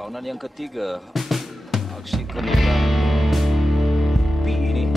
Perlawanan yang ketiga. Aksi kemudian P ini.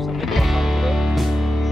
Sampai dua pula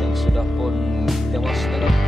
yang sudah pun tewas dalam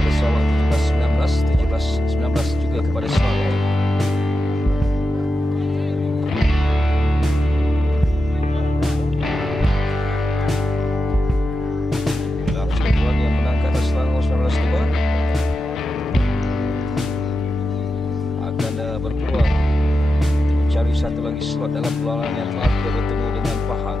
mencari satu lagi slot dalam perlawanan yang terakhir bertemu dengan Pahang.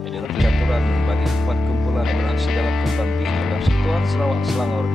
Jadi dalam percaturan bagi empat kumpulan yang beraksi dalam kembang B dalam Situan, Sarawak, Selangor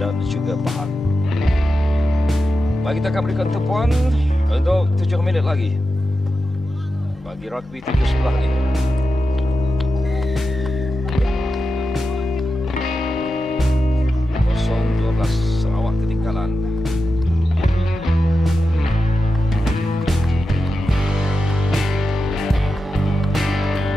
dan juga Pahang. Baik kita akan berikan tumpuan untuk tujuh minit lagi bagi rugby tujuh sebelah ini. 0-12 Sarawak ketinggalan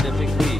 Nabil Fikri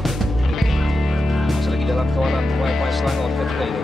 Masih lagi dalam kawalan Wi-Fi Selangor ketika itu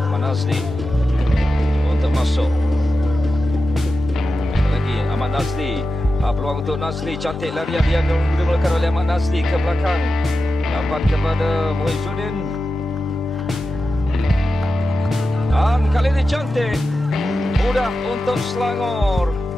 Ahmad Nazri Untuk masuk Lagi Ahmad Nazri ah, Peluang untuk Nazri Cantik larian yang dimulakan oleh Ahmad Nazri ke belakang. Dapat kepada Muhyiddin Dan kali ini cantik. Mudah untuk Selangor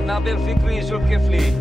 Nabil Fikri Zulkifli.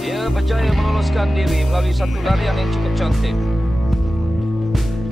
Dia berjaya meloloskan diri melalui satu larian yang cukup cantik.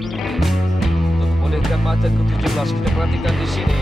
Untuk memulihkan mata ke-17, kita perhatikan di sini.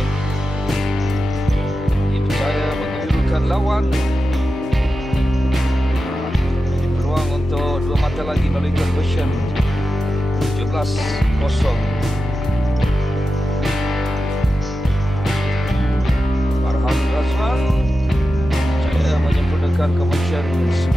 Dia berjaya mengelirukan lawan. Jadi peluang untuk dua mata lagi melalui conversion 17-0. Farhan Razwan saya menyempurnakan conversion 19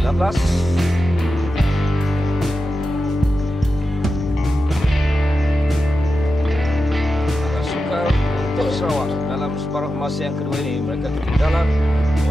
Agak sukar untuk Sarawak. Dalam separuh masa yang kedua ini mereka ketinggalan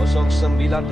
0-19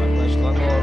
Warna Selangor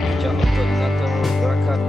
bijak untuk mengatur gerakan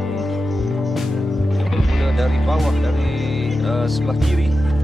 yang bermula dari bawah dari uh, sebelah kiri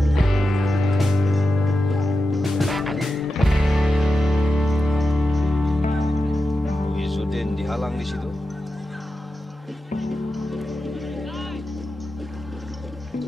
Dihalang di situ.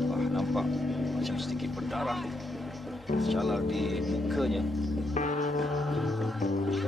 Wah, nampak macam sedikit berdarah Calar di mukanya.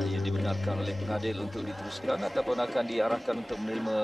Ia dibenarkan oleh pengadil untuk diteruskan Ataupun akan diarahkan untuk menerima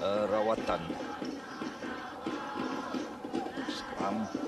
uh, rawatan. Scrum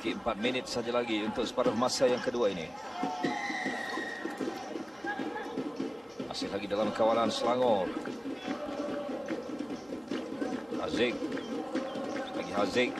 Berbaki 4 minit saja lagi untuk separuh masa yang kedua ini. Masih lagi dalam kawalan Selangor. Haziq. Lagi Haziq.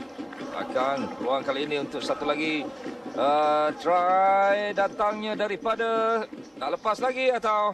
Akan peluang kali ini untuk satu lagi. Uh, try datangnya daripada... Tak lepas lagi atau...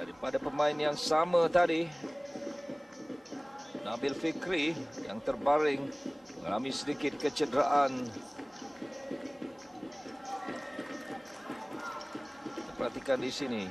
Daripada pemain yang sama tadi. Nabil Fikri yang terbaring mengalami sedikit kecederaan. Perhatikan di sini.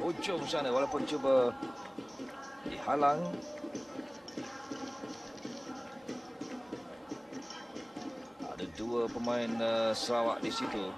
Hujung sana walaupun cuba dihalang. Ada dua pemain uh, Sarawak di situ.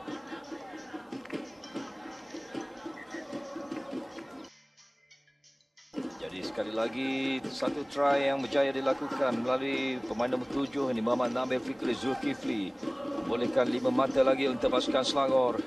sekali lagi satu try yang berjaya dilakukan melalui pemain nombor tujuh ini Muhammad Nabil Fikri Zulkifli. Bolehkan lima mata lagi untuk pasukan Selangor.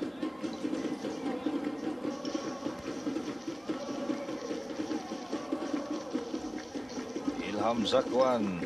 Ilham Zakwan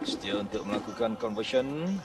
setia untuk melakukan conversion.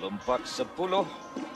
Lompat 10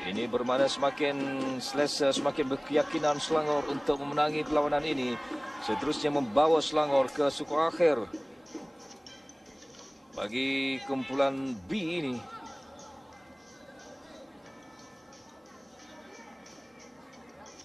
ini bermakna semakin selesa, semakin berkeyakinan Selangor untuk memenangi perlawanan ini. Seterusnya membawa Selangor ke suku akhir. Bagi kumpulan B ini.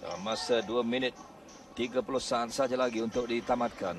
Dalam masa 2 minit 30 saat saja lagi untuk ditamatkan.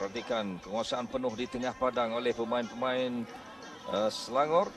Perhatikan penguasaan penuh di tengah padang oleh pemain-pemain uh, Selangor.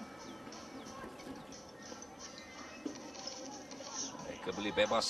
Mereka beli bebas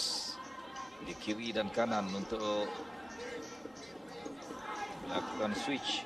di kiri dan kanan untuk melakukan switch.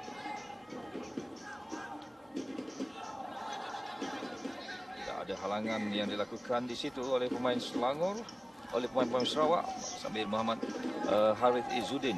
Tidak ada halangan yang dilakukan di situ oleh pemain Selangor, oleh pemain-pemain Sarawak sambil Muhammad uh, Harith Izzuddin.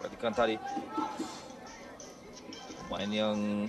Perhatikan tadi pemain yang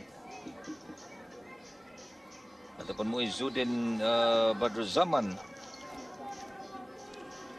ataupun Muizzuddin uh, Badrul Zaman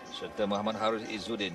serta Muhammad Harus Izzuddin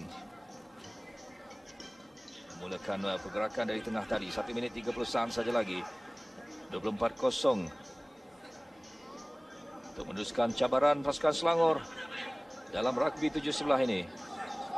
mulakan uh, pergerakan dari tengah tadi. 1 minit 30 saat saja lagi. 24-0 untuk meneruskan cabaran pasukan Selangor dalam rugby tujuh sebelah ini.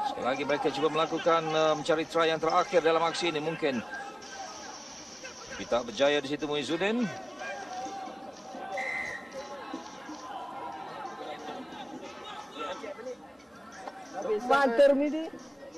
Sekali lagi mereka cuba melakukan uh, mencari try yang terakhir dalam aksi ini. Mungkin tapi tak berjaya di situ Muizzuddin.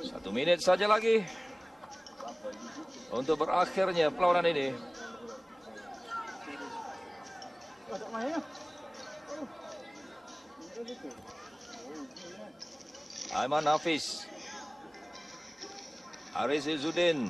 Satu minit saja lagi untuk berakhirnya perlawanan ini. Aiman Hafiz. Aris Izzuddin.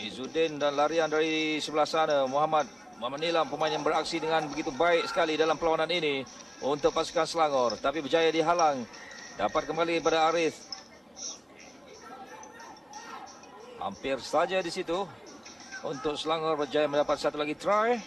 Izzuddin dan larian dari sebelah sana. Muhammad Muhammad Nilam pemain yang beraksi dengan begitu baik sekali dalam perlawanan ini untuk pasukan Selangor. Tapi berjaya dihalang. Dapat kembali pada Arif. Hampir saja di situ untuk Selangor berjaya mendapat satu lagi try.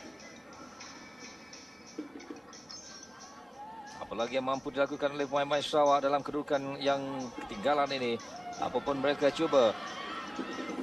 Apalagi yang mampu dilakukan oleh pemain-pemain Sarawak dalam kedudukan yang ketinggalan ini? Apapun mereka cuba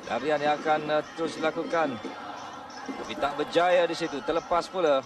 Larian yang akan uh, terus dilakukan. Tapi tak berjaya di situ. Terlepas pula.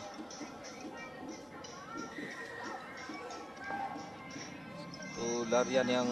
Itu larian yang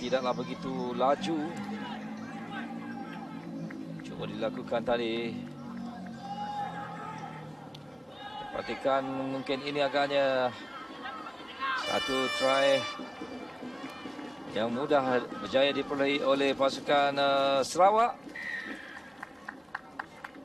tidaklah begitu laju. Cuba dilakukan tadi. Perhatikan mungkin ini agaknya satu try yang mudah berjaya diperolehi oleh pasukan uh, Sarawak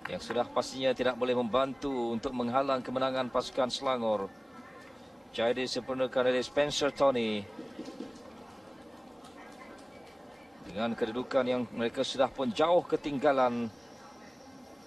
yang sudah pastinya tidak boleh membantu untuk menghalang kemenangan pasukan Selangor. Jadi disempurnakan oleh Spencer Tony. Dengan kedudukan yang mereka sudah pun jauh ketinggalan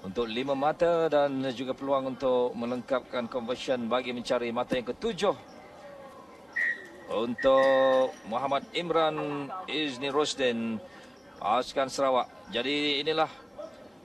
untuk lima mata dan juga peluang untuk melengkapkan conversion bagi mencari mata yang ketujuh untuk Muhammad Imran Izni Rosden pasukan Sarawak. Jadi inilah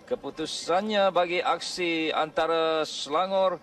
keputusannya bagi aksi antara Selangor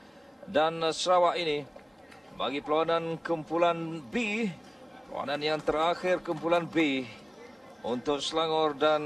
dan Sarawak ini bagi perlawanan kumpulan B perlawanan yang terakhir kumpulan B untuk Selangor dan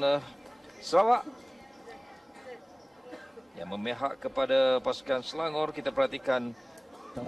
uh, Sarawak yang memihak kepada pasukan Selangor kita perhatikan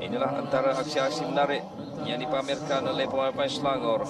inilah antara aksi-aksi menarik yang dipamerkan oleh pemain-pemain Selangor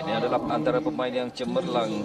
ini adalah antara pemain yang cemerlang.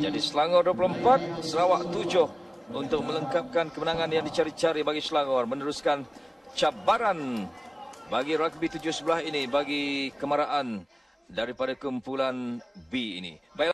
Jadi Selangor 24, Sarawak 7 untuk melengkapkan kemenangan yang dicari-cari bagi Selangor meneruskan cabaran bagi rugby tujuh sebelah ini bagi kemaraan daripada kumpulan B ini. Baiklah.